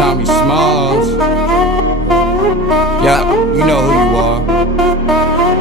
Tommy Smalls. Yeah, you know who you are.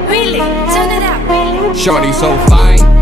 Really? Turn it up, really? Shorty so fine.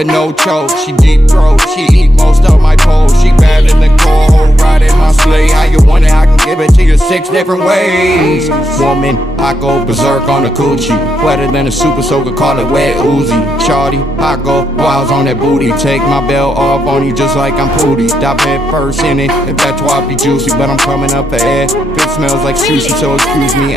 With no choke. She deep throat, she eat most of my pole. She bad in the core, ride in my sleigh. How you want it? I can give it to you six different ways. Woman, I go berserk on the coochie. Wetter than a super soaker, call it wet Uzi. Shawty, I go wild on that booty. Take my belt off on you just like I'm Pootie. Dive head first in it, if that's why I be juicy. But I'm coming up for air. It smells like sushi, so excuse me.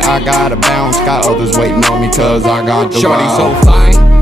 I gotta bounce. Got others waiting on me, cause I got the Shorty so fine,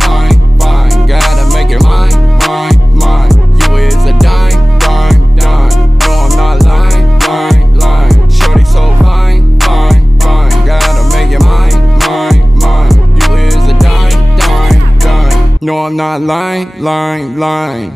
No, I'm not lying, lying, lying.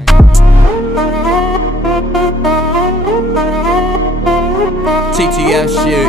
TTF shit.